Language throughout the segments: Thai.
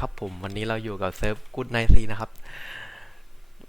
ครับผม วันนี้เราอยู่กับเซิร์ฟกูดไนซีนะครับ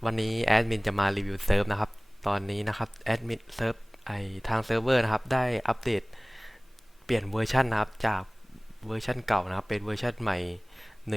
วันนี้แอดมินจะมารีวิวเซิร์ฟนะครับ ตอนนี้นะครับแอดมินเซิร์ฟไอทางเซิร์ฟเวอร์นะครับ ได้อัปเดตเปลี่ยนเวอร์ชันนะครับ จากเวอร์ชันเก่านะครับ เป็นเวอร์ชันใหม่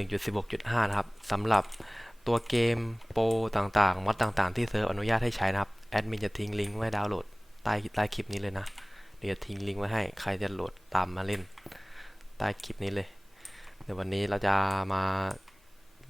1.16.5 นะครับสำหรับตัวเกมโปรต่างๆ มอดต่างๆ ที่เซิร์ฟอนุญาตให้ใช้นะครับ แอดมินจะทิ้งลิงก์ไว้ดาวน์โหลดใต้ใต้คลิปนี้เลยนะ เดี๋ยวทิ้งลิงก์ไว้ให้ ใครจะโหลดตามมาเล่น ใต้คลิปนี้เลย เดี๋ยววันนี้เราจะมา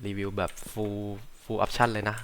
รีวิวแบบ full full option เลยนะ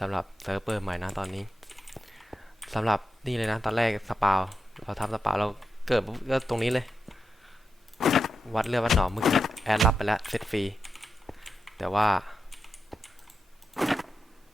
สำหรับเซิร์ฟเวอร์ใหม่นะตอนนี้สำหรับนี่เลยนะ ตอนแรกสปาวเราทำสปาวเราเกิดก็ตรงนี้เลย วัดเลือดวัดหนอมมึงแอดรับไปแล้วเซตฟรี แต่ว่า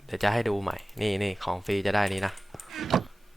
เดี๋ยวจะให้ดูใหม่ นี่นี่ของฟรีจะได้นี้นะ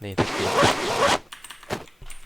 นี่เซตฟรี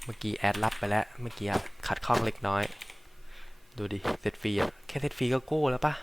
เมื่อกี้แอดรับไปแล้ว เมื่อกี้ขัดข้องเล็กน้อย ดูดิ เซตฟรีอะแค่เซตฟรีก็โก้แล้วปะ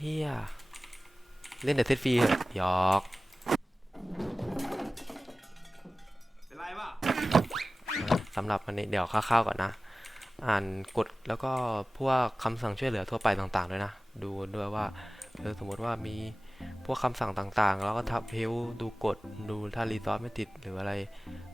เฮียเล่นแต่เซตฟรีเหอะหยอกเป็นไรป่ะสำหรับวันนี้เดี๋ยวคร่าวๆก่อนนะ อ่านกฎแล้วก็พวกคำสั่งช่วยเหลือทั่วไปต่างๆด้วยนะ ดูด้วยว่าเออสมมติว่ามีพวกคำสั่งต่างๆ แล้วก็ทับเฮลดูกฎดูถ้ารีซอสไม่ติดหรืออะไร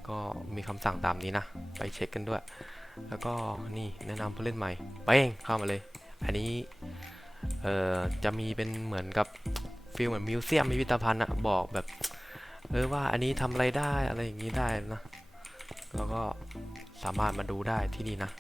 ก็มีคำสั่งตามนี้นะ ไปเช็คกันด้วย แล้วก็นี่แนะนำผู้เล่นใหม่เป้งเข้ามาเลย อันนี้เอ่อจะมีเป็นเหมือนกับฟิลเหมือนมิวเซียมพิพิธภัณฑ์อะบอกแบบเออว่าอันนี้ทำอะไรได้อะไรอย่างนี้ได้นะ แล้วก็สามารถมาดูได้ที่นี่นะ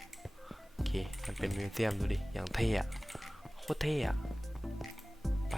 โอเคมันเป็นมิวเซียมดูดิอย่างเท่อะโคตรเท่อะไป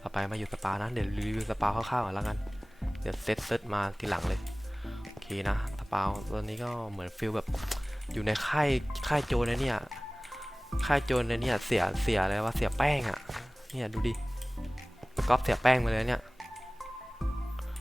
ต่อไปมาอยู่สปานะเดี๋ยวรีวิวสปาคร่าวๆก่อนแล้วกันเดี๋ยวเซตเซตมาทีหลังเลยโอเคนะสปาตอนนี้ก็เหมือนฟิลแบบ อยู่ในค่ายค่ายโจรนะเนี่ย ค่ายโจรนะเนี่ยเสียเสียอะไรวะเสียแป้งอะเนี่ยดูดิก๊อปเสียแป้งมาเลยเนี่ย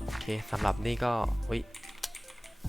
โอเคสำหรับนี่ก็อุ้ย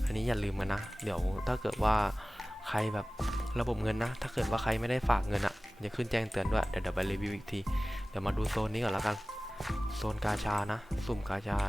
อันนี้อย่าลืมกันนะ เดี๋ยวถ้าเกิดว่าใครแบบระบบเงินนะ ถ้าเกิดว่าใครไม่ได้ฝากเงินอะ่ะจะขึ้นแจ้งเตือนด้วยเดี๋ยวเดี๋ยวไปรีวิวอีกทีเดี๋ยวมาดูโซนนี้ก่อนแล้วกัน โซนกาชานะ สุ่มกาชา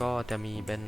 ก็จะมีเป็น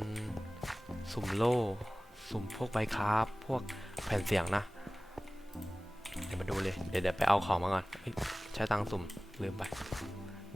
สุ่มโล่ สุ่มพวกใบคราฟพวกแผ่นเสียงนะ เดี๋ยวมาดูเลย เดี๋ยวเดี๋ยวไปเอาของมาก่อนใช้ตังค์สุ่มลืมไป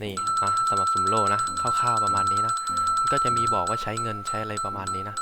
นี่อะสำหรับสุ่มโล่นะคร่าวๆประมาณนี้นะ มันก็จะมีบอกว่าใช้เงินใช้อะไรประมาณนี้นะ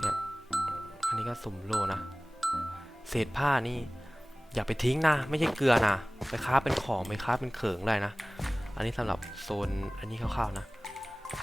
เนี่ย อันนี้ก็สุ่มโลนะ เศษผ้านี่อย่าไปทิ้งนะ ไม่ใช่เกลือนะ ไปค้าเป็นของไปค้าเป็นเขิงได้นะ อันนี้สำหรับโซนอันนี้คร่าวๆนะ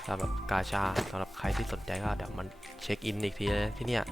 สำหรับกาชาสำหรับใครที่สนใจก็เดี๋ยวมันเช็คอินอีกทีเลยที่เนี่ย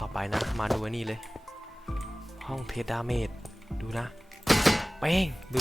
ต่อไปนะมาดูอันนี่เลย ห้องเทสดาเมจดูนะ เป้งดู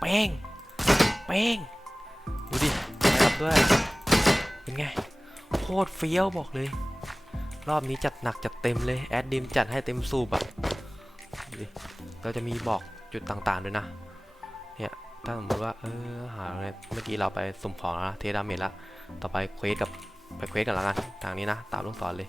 เป้งเป้งดูดินะครับด้วยเป็นไงโคตรเฟี้ยวบอกเลย รอบนี้จัดหนักจัดเต็มเลยแอดดิมจัดให้เต็มสูบอะดูดิเราจะมีบอกจุดต่างๆด้วยนะ ถ้าสมมติว่าเออหาเมื่อกี้เราไปสุ่มของแล้วนะเทดาเมจละต่อไปเควสกับไปเควสกันแล้วกันทางนี้นะตามลูกศรเลย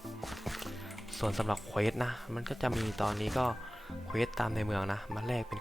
ส่วนสำหรับเควสนะมันก็จะมีตอนนี้ก็เควสตามในเมืองนะมาแลกเป็น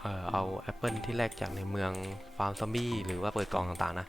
เอ่อเอาแอปเปิลที่แลกจากในเมืองฟาร์มซอมบี้หรือว่าเปิดกล่องต่างๆนะ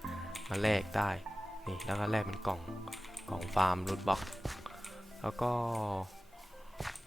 มาแลกได้นี่แล้วก็แลกเป็นกล่องกล่องฟาร์มรูทบ็อกแล้วก็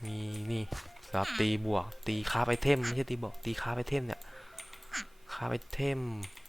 มีนี่สำหรับตีบวกตีคาไอเทมไม่ใช่ตีบวกตีคาไอเทมเนี่ย คาบไอเทม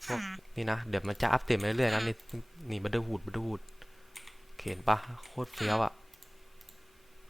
พวกนี่นะ เดี๋ยวมันจะอัปเดตมาเรื่อยๆนะนี่นี่บัตเดอร์วูดบัตเดอร์วูดเห็นปะโคตรเฟี้ยวอะ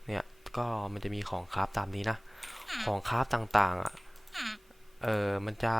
เนี่ยก็มันจะมีของคราฟตามนี้นะ ของคราฟต่างๆอะเออมันจะ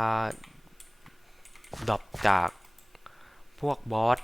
ดรอปจากพวกบอส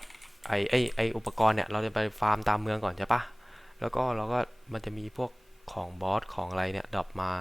ไอไอไออุปกรณ์เนี่ย เราจะไปฟาร์มตามเมืองก่อนใช่ปะแล้วก็เราก็มันจะมีพวกของบอสของอะไรเนี่ยดรอปมา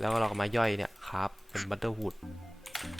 แล้วก็เราก็มาย่อยเนี่ยครับเป็นบัตเตอร์วูด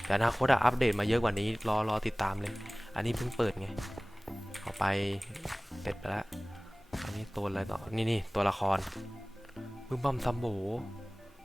แต่อนาคตอะอัปเดตมาเยอะกว่านี้รอรอติดตามเลย อันนี้เพิ่งเปิดไงเอาไปเสร็จไปแล้วอันนี้ตัวอะไรต่อนี่นี่ตัวละครบึ้มบัมซัมโบ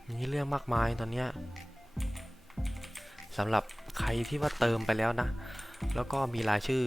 มีเรื่องมากมายตอนเนี้ยสำหรับใครที่ว่าเติมไปแล้วนะ แล้วก็มีรายชื่อ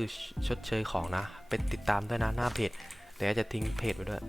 ชดเชยของนะ ไปติดตามด้วยนะหน้าเพจเดี๋ยวจะทิ้งเพจไว้ด้วย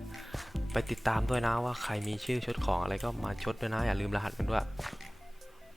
ไปติดตามด้วยนะว่าใครมีชื่อชดของอะไรก็มาชดด้วยนะ อย่าลืมรหัสกันด้วย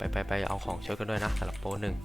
ไปไปไปเอาของชดกันด้วยนะสำหรับโปรหนึ่ง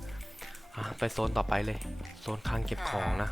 อะไปโซนต่อไปเลย โซนคลังเก็บของนะ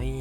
นี่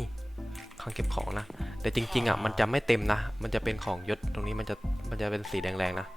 คลังเก็บของนะ แต่จริงๆอะมันจะไม่เต็มนะ มันจะเป็นของยศตรงนี้มันจะมันจะเป็นสีแดงๆนะ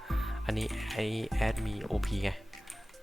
อันนี้ไอแอดมี OP ไง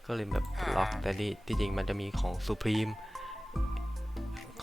ก็เลยแบบปลดล็อกแต่นี่ที่จริงมันจะมีของซูพรีม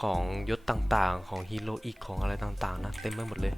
ของยศต่างๆ ของฮีโร่อีกของอะไรต่างๆ นะ เต็มไปหมดเลย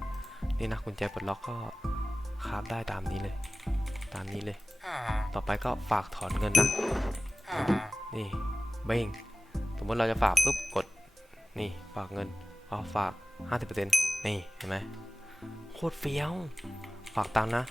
นี่นะกุญแจปลดล็อกก็คราฟได้ตามนี้เลย ตามนี้เลย ต่อไปก็ฝากถอนเงินนะ นี่เบ้งสมมติเราจะฝากปุ๊บกด นี่ฝากเงินพอฝาก 50%นี่เห็นไหมโคตรเฟี้ยว ฝากตังค์นะ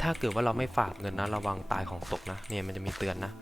ถ้าเกิดว่าเราไม่ฝากเงินนะ ระวังตายของตกนะ เนี่ยมันจะมีเตือนนะ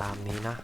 ตามนี้นะ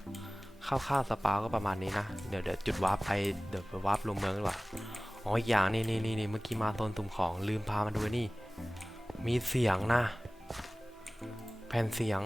ข้าวๆสปาก็ประมาณนี้นะ เดี๋ยวเดี๋ยวจุดวาร์ปไป เดี๋ยวไปวาร์ปลงเมืองดีกว่า อ๋ออีกอย่างนี่นี่นี่นี่เมื่อกี้มาโซนตุ่มของลืมพามาดูไอ้นี่ มีเสียงนะ แผ่นเสียง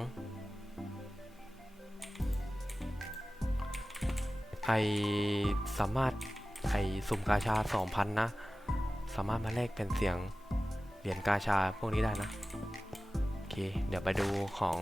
ไอสามารถไอสุ่มกาชา 2,000 นะ สามารถมาแลกเป็นเสียง เหรียญกาชาพวกนี้ได้นะ โอเค เดี๋ยวไปดูของ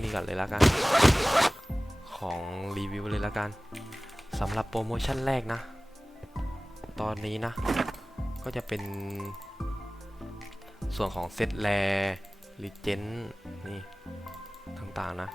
นี่ก่อนเลยล้วกัน ของรีวิวเลยล้วกันสำหรับโปรโมชั่นแรกนะ ตอนนี้นะ ก็จะเป็นส่วนของเซตแลรีเจนนี่ ต่างๆนะ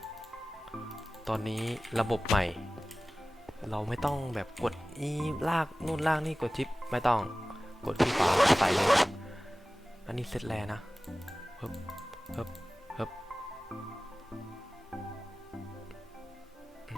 ตอนนี้ระบบใหม่ เราไม่ต้องแบบกดอีลากนู่นลากนี่กดชิปไม่ต้องกดที่ขวาใส่เลย อันนี้เสร็จแล้วนะฮึบฮึบฮึบ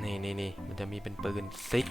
นี่นี่นี่มันจะมีเป็นปืนซิก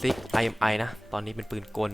ซิก IMI นะ ตอนนี้เป็นปืนกล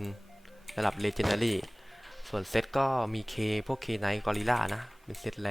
ระดับ Legendary ส่วนเซตก็มี K พวก K ไนกอริล่านะ เป็นเซตแล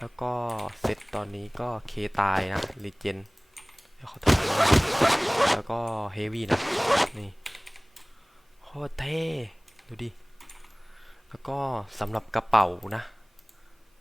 แล้วก็เซตตอนนี้ก็ K ตายนะ Legend เดี๋ยวขายไว้แล้วก็เฮวี่นะ นี่โคตรเท่ดูดิ แล้วก็สำหรับกระเป๋านะ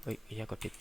เฮ้ยอย่ากดปิด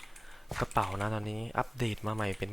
กระเป๋านะตอนนี้อัปเดตมาใหม่เป็น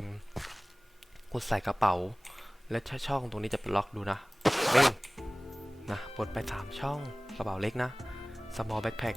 กดใส่กระเป๋า และถ้าช่องตรงนี้จะเป็นล็อกดูนะเร่งนะปลดไป 3 ช่องกระเป๋าเล็กนะ small backpack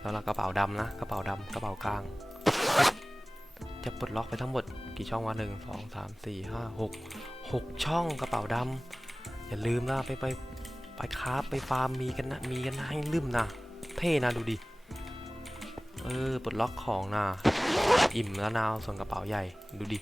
แล้วเรากระเป๋าดำนะ กระเป๋าดำกระเป๋ากลาง จะปลดล็อกไปทั้งหมดกี่ช่องวะหนึ่งสองสามสี่ห้าหกหกช่องกระเป๋าดำอย่าลืมนะไปไปไปคราฟไปฟาร์มมีกันนะมีกันนะให้ลืมนะเท่นะดูดิเออปลดล็อกของนะอิ่มแล้วนาวส่วนกระเป๋าใหญ่ดูดิ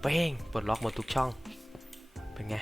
เป้งปลดล็อกหมดทุกช่อง เป็นไง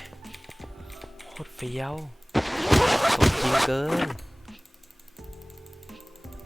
โคตรเฟี้ยวสมจริงเกิน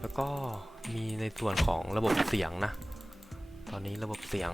แล้วก็ มีในส่วนของระบบเสียงนะ ตอนนี้ระบบเสียง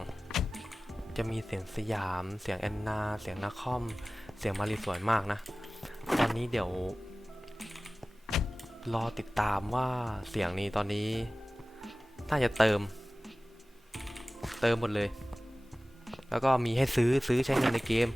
จะมีเสียงสยาม เสียงแอนนา เสียงนาคอม เสียงมารีสวยมากนะ ตอนนี้เดี๋ยวรอติดตามว่าเสียงนี้ตอนนี้น่าจะเติม เติมหมดเลย แล้วก็มีให้ซื้อซื้อใช้เงินในเกม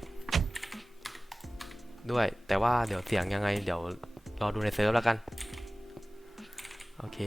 ด้วยแต่ว่าเดี๋ยวเสียงยังไง เดี๋ยวรอดูในเซิร์ฟแล้วกัน โอเค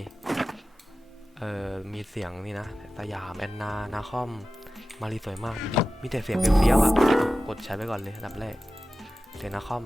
เอ่อมีเสียงนี่นะสยามแอนนานาคอม มารีสวยมาก มีแต่เสียงเฟี้ยวๆอะกดใช้ไปก่อนเลยอันดับแรก เสียงนาคอม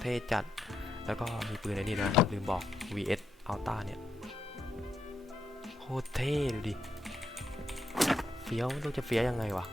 เท่จัด แล้วก็มีปืนในนี่นะลืมบอก VS Alta เนี่ยโคตรเท่ดูดิเฟี้ยวไม่รู้จะเฟี้ยวยังไงวะ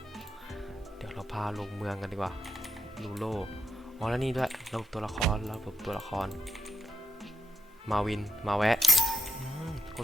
เดี๋ยวเราพาลงเมืองกันดีกว่าลูโลอ๋อแล้วนี่ด้วยระบบตัวละครระบบตัวละคร มาวินมาแวะ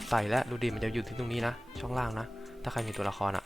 ดใส่แล้วดูดิมันจะอยู่ที่ตรงนี้นะ ช่องล่างนะ ถ้าใครมีตัวละครอะ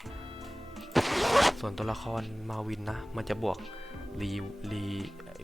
ส่วนตัวละครมาวินนะ มันจะบวกรีรี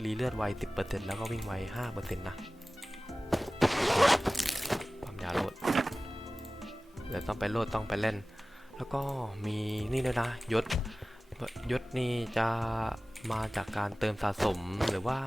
รีเลือดไว 10%แล้วก็วิ่งไว 5%นะความยาโลดเดี๋ยวต้องไปโลดต้องไปเล่น แล้วก็มีนี่ด้วยนะยศยศนี่จะมาจากการเติมสะสมหรือว่า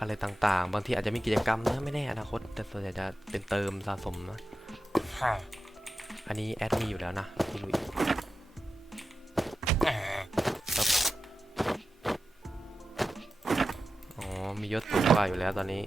อะไรต่างๆ บางทีอาจจะมีกิจกรรมนะไม่แน่อนาคต แต่ส่วนใหญ่จะเป็นเติมสะสมนะ อันนี้แอดมีอยู่แล้วนะพี่ลุยครับอ๋อ มียศสูงกว่าอยู่แล้วตอนนี้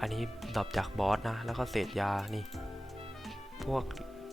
อันนี้ดรอปจากบอสนะ แล้วก็เศษยา นี่ พวก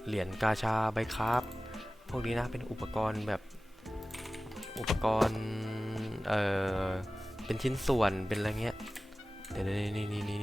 เหรียญกาชาใบคราฟพวกนี้นะ เป็นอุปกรณ์แบบ อุปกรณ์ เอ่อ เป็นชิ้นส่วน เป็นอะไรเงี้ย เดี๋ยวนี่นี่นี่นี่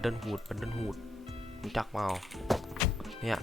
เดิลฮูดบันเดิลฮูดรู้จักเมาเนี่ย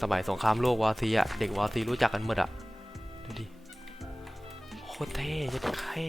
สมัยสงครามโลกวอร์ซีอะเด็กวอร์ซีรู้จักกันหมดอะดูดิโคตรเท่ยัดเท่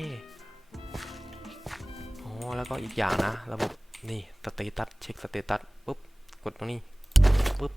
อ๋อแล้วก็อีกอย่างนะ ระบบนี่สเตตัสเช็คสเตตัสปุ๊บกดตรงนี้ปุ๊บ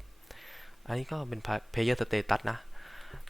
อันนี้ก็เป็น player status นะ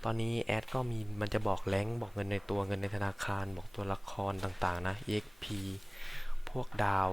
ตอนนี้แอดก็มีมันจะบอกแรงบอกเงินในตัวเงินในธนาคาร บอกตัวละครต่างๆนะ exp พวกดาว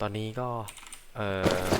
ตอนนี้ก็ เอ่อ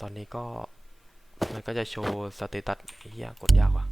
ตอนนี้ก็มันก็จะโชว์สเตตัสเฮียกดยากว่ะ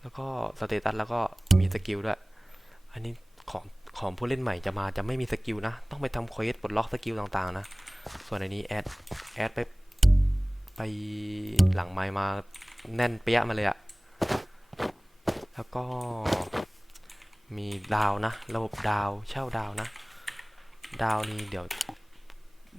แล้วก็สเตตัสแล้วก็มีสกิลด้วย อันนี้ของของผู้เล่นใหม่จะมาจะไม่มีสกิลนะ ต้องไปทำเควสปลดล็อกสกิลต่างๆนะ ส่วนอันนี้แอดแอดไปไปหลังไมค์มาแน่นเปี้ยมาเลยอะแล้วก็มีดาวนะ ระบบดาวเช่าดาวนะ ดาวนี่เดี๋ยว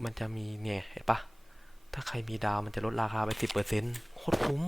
มันจะมีเนี่ยเห็นปะถ้าใครมีดาวมันจะลดราคาไปสิบเปอร์เซ็นต์โคตรคุ้ม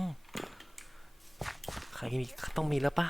ใครมีต้องมีแล้วปะ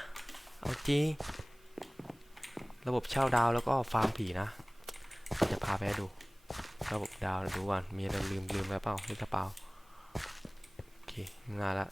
เอาจริงระบบเช่าดาวแล้วก็ฟาร์มผีนะ จะพาไปดู ระบบดาวดูก่อนมีอะไรลืมลืมแล้วเปล่าหรือกระเป๋าโอเคง่ายละ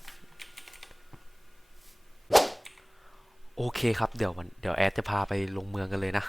โอเคครับเดี๋ยววันเดี๋ยวแอดจะพาไปลงเมืองกันเลยนะ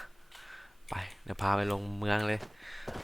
เดี๋ยวพาไปลงเมืองเลย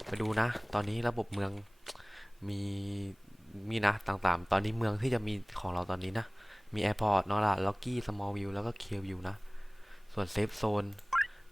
ไปดูนะ ตอนนี้ระบบเมืองมีมีนะต่างๆ ตอนนี้เมืองที่จะมีของเราตอนนี้นะ มีแอร์พอร์ตนอร่าล็อกกี้สมอลวิวแล้วก็เคียววิวนะ ส่วนเซฟโซน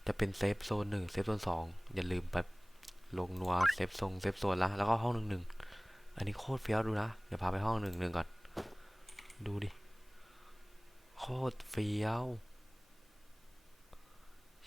จะเป็นเซฟโซนหนึ่งเซฟโซนสองอย่าลืมไปลงนัวเซฟโซนเซฟโซนละแล้วก็ห้องหนึ่งหนึ่งอันนี้โคตรเฟี้ยวดูนะ เดี๋ยวพาไปห้องหนึ่งหนึ่งก่อน ดูดิ โคตรเฟี้ยว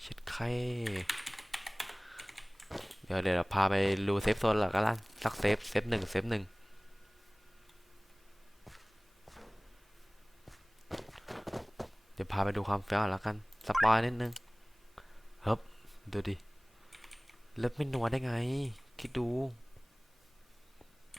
ชิดไข่ เดี๋ยวเดี๋ยวพาไปดูเซฟโซนละก็แล้วสักเซฟเซฟหนึ่งเซฟหนึ่งเดี๋ยวพาไปดูความเฟี้ยวแล้วกันสปอยนิดนึงเฮ้บดูดิเลิฟไม่นัวได้ไง คิดดู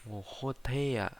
โอ้โหโคตรเท่อะ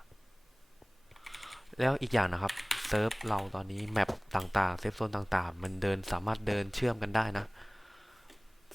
แล้วอีกอย่างนะครับเซิร์ฟเราตอนนี้แมปต่างๆ เซฟโซนต่างๆ มันเดินสามารถเดินเชื่อมกันได้นะ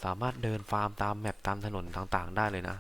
สามารถเดินฟาร์มตามแมปตามถนนต่างๆ ได้เลยนะ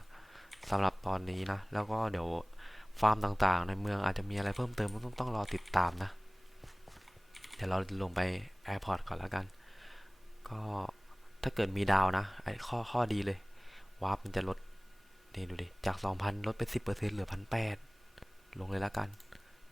สำหรับตอนนี้นะ แล้วก็เดี๋ยวฟาร์มต่างๆ ในเมืองอาจจะมีอะไรเพิ่มเติมก็ต้องต้องรอติดตามนะ เดี๋ยวเราลงไปแอร์พอร์ตก่อนแล้วกัน ก็ถ้าเกิดมีดาวนะไอ้ข้อข้อดีเลยวาร์ปมันจะลดนี่ดูดิ จาก 2,000 ลดไป 10%เหลือ 1,800 ลงเลยแล้วกัน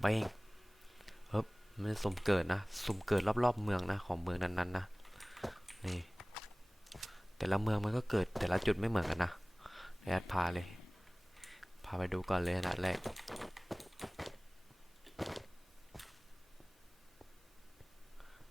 เบ้งเฮ้ยมันสุ่มเกิดนะ สุ่มเกิดรอบๆเมืองนะ ของเมืองนั้นๆนะ นี่ แต่ละเมืองมันก็เกิดแต่ละจุดไม่เหมือนกันนะแอดพาเลย พาไปดูก่อนเลยนะแรก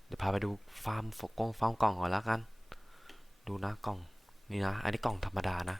เดี๋ยวพาไปดูฟาร์มฝกกงฟาร์มกล่องก่อนแล้วกัน ดูนะกล่องนี่นะ อันนี้กล่องธรรมดานะ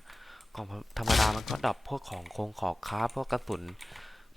กล่องธรรมดามันก็ดรอปพวกของโครงของคราพวกกระสุน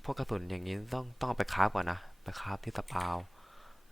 พวกกระสุนอย่างนี้ต้องต้องเอาไปคราก่อนนะ ไปคราที่สปาว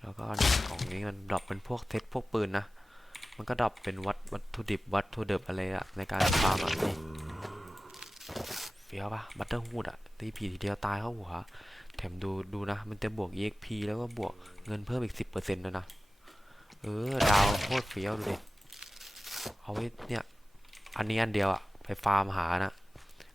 แล้วก็ในกล่องนี้มันดรอปเป็นพวกเซตพวกปืนนะ มันก็ดรอปเป็นวัตวัตถุดิบวัตถุดิบอะไรอะในการฟาร์มอะนี่เฟี้ยวปะบัตเตอร์ฮูดอะตีผีทีเดียวตายเข้าหัวแถมดูดูนะ มันจะบวก EXP แล้วก็บวกเงินเพิ่มอีกสิบเปอร์เซ็นต์ด้วยนะ เออ ดาวโคตรเฟี้ยวดูดิเอาไว้เนี่ย อันนี้อันเดียวอะไปฟาร์มหานะ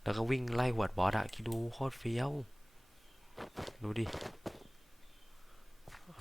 แล้วก็วิ่งไล่หวดบอสอะคิดดูโคตรเฟี้ยว ดูดิ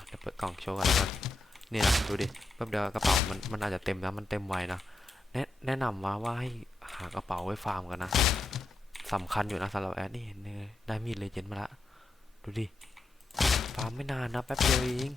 เดี๋ยวเปิดกล่องโชว์กันแล้วกันนี่นะดูดิ ป๊บเดียวกระเป๋ามันมันอาจจะเต็มนะมันเต็มไวนะแนะแนะนำมาว่าให้หากระเป๋าไว้ฟาร์มกันนะสำคัญอยู่นะสำหรับแอดนี่เห็นเลยได้มีดเลยเจนมาละดูดิฟาร์มไม่นานนะแป๊บเดียวเอง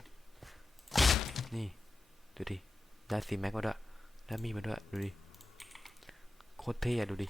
นี่ดูดิได้ซีแม็กมาด้วยได้มีดมาด้วยดูดิโคตรเท่อะดูดิ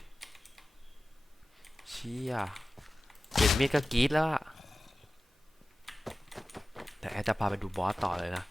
เชี่ยเห็นมีดก็กรี๊ดแล้วแต่แอดจะพาไปดูบอสต่อเลยนะ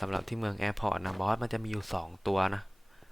สำหรับที่เมืองแอร์พอร์ตนะบอสมันจะมีอยู่สองตัวนะ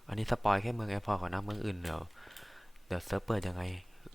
อันนี้สปอยแค่เมืองแอร์พอร์ตก่อนนะเมืองอื่นเดี๋ยวเดี๋ยวเซิร์ฟเปิดยังไง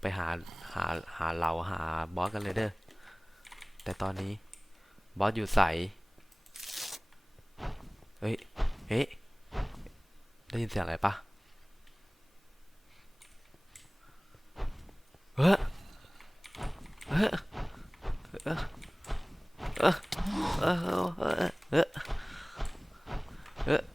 ไปหาหาหาเราหาบอสกันเลยเด้อแต่ตอนนี้บอสอยู่ใสเฮ้ยเฮ้ยได้ยินเสียงอะไรปะ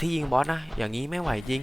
ที่ยิงบอสนะ อย่างนี้ไม่ไหวจริง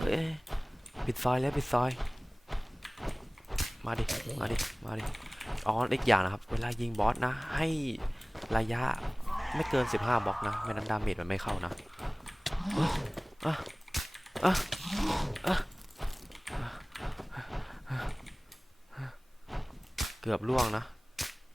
เฮ้ปิดซอยแล้วปิดซอย มาดิ มาดิ มาดิ อ๋ออีกอย่างนะครับ เวลายิงบอสนะ ให้ระยะไม่เกิน 15บล็อกนะ ไม่นั้นดาเมจมันไม่เข้านะเอ้ยอะอะอะเกือบล่วงนะ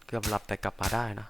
เกือบหลับแต่กลับมาได้นะ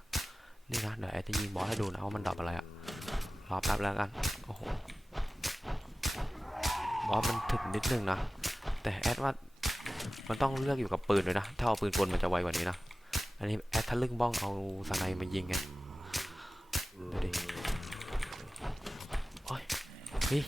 นี่นะ เดี๋ยวแอจะยิงบอสให้ดูนะว่ามันดรอปอะไรอะรอแป๊บแล้วกัน โอ้โห บอสมันถึงนิดนึงนะ แต่แอดว่ามันต้องเลือกอยู่กับปืนด้วยนะ ถ้าเอาปืนกลมันจะไวกว่านี้นะ อันนี้แอดทะลึ่งบ้องเอาสไนมายิงไงดูดิโอ้ยเฮ้ย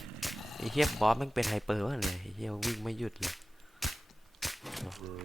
ไอ้เฮียบอสมันเป็นไฮเปอร์วะเนี่ยไอ้เฮียวิ่งไม่หยุดเลย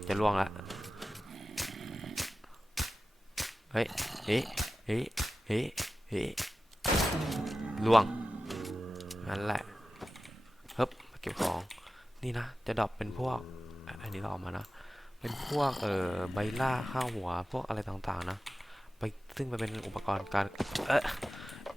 จะล่วงละ เฮ้ย เฮ้ย เฮ้ย เฮ้ย เฮ้ยล่วง นั่นแหละเฮ้บมาเก็บของ นี่นะ จะดรอปเป็นพวก อันนี้เราเออกมานะ เป็นพวก เอ่อ ใบล่าข้าวหัว พวกอะไรต่างๆนะ ไป ซึ่งไปเป็นอุปกรณ์การ เอ๊ะ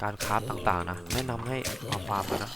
การคราฟต่างๆนะ แนะนำให้มาฟาร์มกันนะ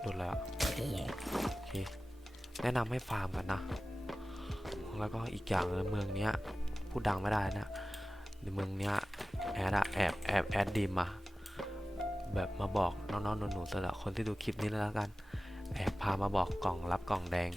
โดนแล้วโอเค แนะนำให้ฟาร์มกันนะ แล้วก็อีกอย่างเลยเมืองเนี้ย พูดดังไม่ได้นะในเมืองเนี้ยแอดอะแอบแอบแอดดีมมา แบบมาบอกน้องๆหนูๆสำหรับคนที่ดูคลิปนี้แล้วกันแอบพามาบอกกล่องรับกล่องแดง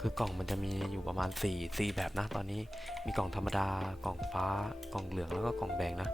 คือกล่องมันจะมีอยู่ประมาณ 4 4 แบบนะ ตอนนี้มีกล่องธรรมดากล่องฟ้ากล่องเหลืองแล้วก็กล่องแดงนะ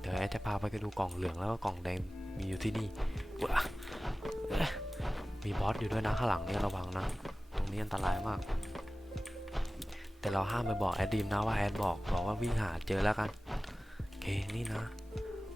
เดี๋ยวแอดจะพาไปดูกล่องเหลืองแล้วก็กล่องแดงมีอยู่ที่นี่อุ๊ยอะเอ๊ะมีบอสอยู่ด้วยนะข้างหลังเนี่ยระวังนะ ตรงนี้อันตรายมาก แต่เราห้ามไปบอกแอดดีมนะว่าแอดบอกบอกว่าวิ่งหาเจอแล้วกันโอเคนี่นะ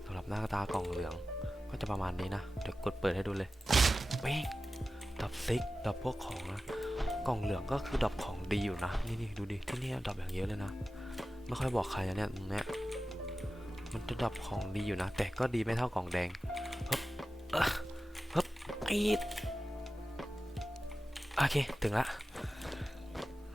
สำหรับหน้าตากล่องเหลือง ก็จะประมาณนี้นะ เดี๋ยวกดเปิดให้ดูเลยเป้งดับซิกดับพวกของนะ กล่องเหลืองก็คือดับของดีอยู่นะ นี่นี่ดูดิ ที่นี่ดับอย่างเยอะเลยนะ ไม่ค่อยบอกใครนะเนี่ยตรงเนี้ย มันจะดับของดีอยู่นะ แต่ก็ดีไม่เท่ากล่องแดงฮึบเอ้อฮึบอีดโอเค ถึงละ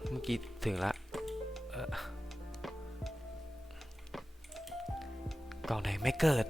เมื่อกี้ถึงละกล่องแดงไม่เกิด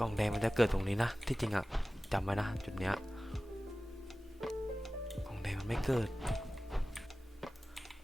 กล่องแดงมันจะเกิดตรงนี้นะ ที่จริงอะจำไว้นะจุดเนี้ยกล่องแดงมันไม่เกิด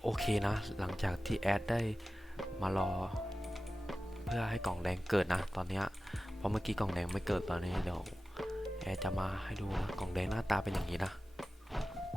โอเคนะ หลังจากที่แอดได้มารอ เพื่อให้กล่องแดงเกิดนะ ตอนเนี้ยเพราะเมื่อกี้กล่องแดงไม่เกิดตอนนี้เดี๋ยวแอดจะมาให้ดูนะกล่องแดงหน้าตาเป็นอย่างนี้นะ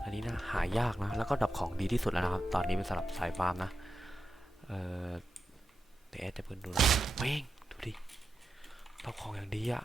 อันนี้นะหายากนะแล้วก็ดับของดีที่สุดแล้วนะครับตอนนี้เป็นสำหรับสายฟาร์มนะเออแต่แอดจะเพิ่งดูนะเว้ง ดูดิดับของอย่างดีอะ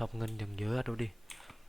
ดับเงินอย่างเยอะดูดิ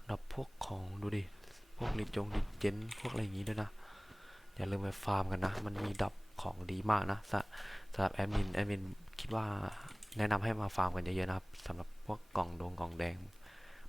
ดับพวกของดูดิ พวกลิจงลิเจนพวกอะไรอย่างงี้ด้วยนะ อย่าลืมไปฟาร์มกันนะ มันมีดับของดีมากนะสำหรับแอดมินแอดมินคิดว่าแนะนำให้มาฟาร์มกันเยอะๆนะครับสำหรับพวกกล่องดงกล่องแดง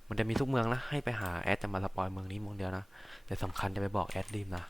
มันจะมีทุกเมืองนะให้ไปหาแอดจะมาสปอยเมืองนี้เมืองเดียวนะแต่สำคัญจะไปบอกแอดดีมนะ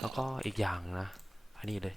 แล้วก็อีกอย่างนะ อันนี้เลย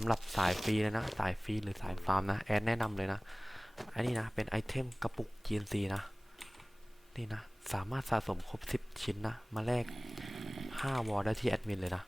สำหรับสายฟรีเลยนะ สายฟรีหรือสายฟาร์มนะ แอดแนะนำเลยนะ อันนี้นะ เป็นไอเทมกระปุก GNC นะ นี่นะ สามารถสะสมครบ 10 ชิ้นนะ มาแลก5วอลได้ที่แอดมินเลยนะ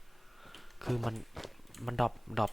คือมัน มันดรอปดรอป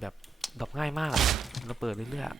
แบบดรอปง่ายมากอะเราเปิดเรื่อยๆอะ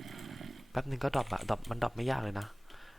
แป๊บนึงก็ดรอปอะดรอปมันดรอปไม่ยากเลยนะ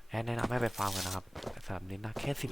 แอดแนะนำให้ไปฟาร์มกันนะครับสำหรับนี้นะแค่สิบ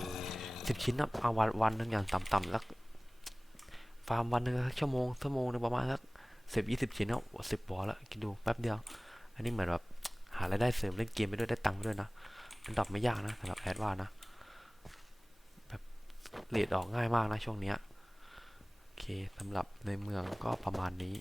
สิบชิ้นนะเอาวันวันหนึ่งอย่างต่ำๆแล้วฟาร์มวันหนึ่งชั่วโมงชั่วโมงหนึงประมาณสัก สิบยี่สิบชิ้นเนาะสิบบอลแล้วคิดดูแป๊บเดียว อันนี้เหมือนแบบหารายได้เสริมเล่นเกมไปด้วยได้ตังค์ไปด้วยนะมันดอปไม่ยากนะสำหรับแอดว่านะแบบเลดออกง่ายมากนะช่วงเนี้ยโอเคสำหรับในเมืองก็ประมาณนี้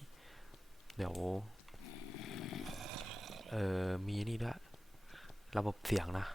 เดี๋ยวเออมีนี่ด้วยระบบเสียงนะ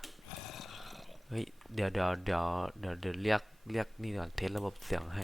เฮ้ยเดี๋ยวเดี๋ยวเดี๋ยวเดี๋ยวเดี๋ยวเรียกเรียกนี่ก่อนเทสระบบเสียงให้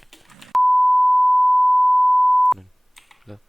หนึ่งเริ่ม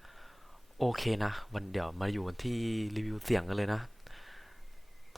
โอเคนะวันเดี๋ยวมาอยู่กันที่รีวิวเสียงกันเลยนะ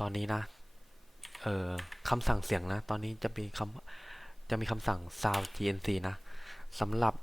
ตอนนี้นะ เอ่อคำสั่งเสียงนะ ตอนนี้จะมีคำจะมีคำสั่ง sound GNC นะสำหรับ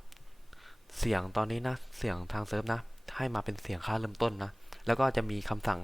เสียงตอนนี้นะ เสียงทางเซิร์ฟนะ ให้มาเป็นเสียงค่าเริ่มต้นนะ แล้วก็จะมีคำสั่ง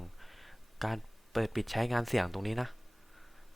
การเปิดปิดใช้งานเสียงตรงนี้นะ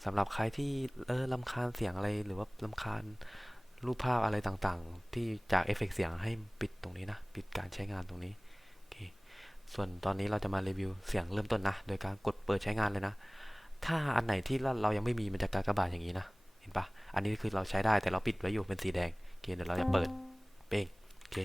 สำหรับใครที่เออลำคาญเสียงอะไรหรือว่าลำคาญรูปภาพอะไรต่างๆ ที่จากเอฟเฟกต์เสียงให้ปิดตรงนี้นะ ปิดการใช้งานตรงนี้ ส่วนตอนนี้เราจะมารีวิวเสียงเริ่มต้นนะ โดยการกดเปิดใช้งานเลยนะ ถ้าอันไหนที่เราเรายังไม่มีมันจะกากบาทอย่างนี้นะ เห็นปะอันนี้คือเราใช้ได้แต่เราปิดไว้อยู่เป็นสีแดงโอเคเดี๋ยวเราจะเปิดเป้งโอเค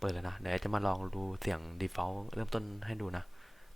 เปิดแล้วนะ เดี๋ยวจะมาลองดูเสียง default เริ่มต้นให้ดูนะ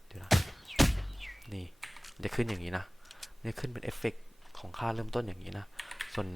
เดี๋ยวนะ นี่จะขึ้นอย่างนี้นะนี่ขึ้นเป็นเอฟเฟกต์ของค่าเริ่มต้นอย่างนี้นะ ส่วน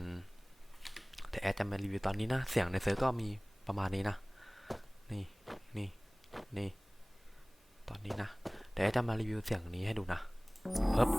แต่แอดจะมารีวิวตอนนี้นะ เสียงในเซิร์ฟก็มีประมาณนี้นะ นี่ นี่ นี่ ตอนนี้นะเดี๋ยวจะมารีวิวเสียงนี้ให้ดูนะปึ๊บ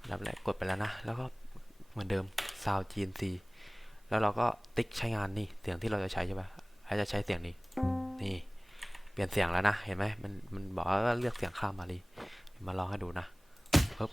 อันดับแรกกดไปแล้วนะ แล้วก็เหมือนเดิม sound GNC แล้วเราก็ติ๊กใช้งานนี่เสียงที่เราจะใช้ใช่ปะให้จะใช้เสียงนี้ นี่ เปลี่ยนเสียงแล้วนะ เห็นไหมมันมันบอกว่าเลือกเสียงข้ามมาลีมาลองให้ดูนะปึ๊บ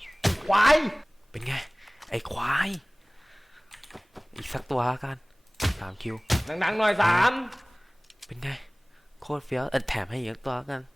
ควายเป็นไง ไอ้ควาย อีกสักตัวละกันสามคิวดังๆหน่อยสามเป็นไง โคตรเฟี้ยวเออแถมให้อีกสักตัวละกันเพิ่ม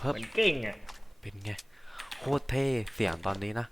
เพิ่มมันเก่งอะเป็นไงโคตรเท่เสียงตอนนี้นะ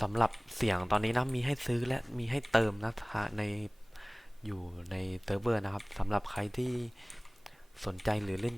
สำหรับเสียงตอนนี้นะมีให้ซื้อและมีให้เติมนะทาในอยู่ในเซิร์ฟเวอร์นะครับสำหรับใครที่สนใจหรือเล่น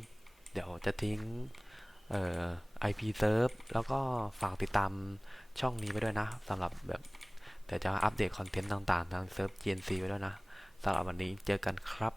เดี๋ยวจะทิ้งเอ่อ IP เซิร์ฟแล้วก็ฝากติดตามช่องนี้ไว้ด้วยนะสำหรับแบบเดี๋ยวจะอัปเดตคอนเทนต์ต่างๆ ทางเซิร์ฟ GNC ไว้ด้วยนะสำหรับวันนี้เจอกันครับ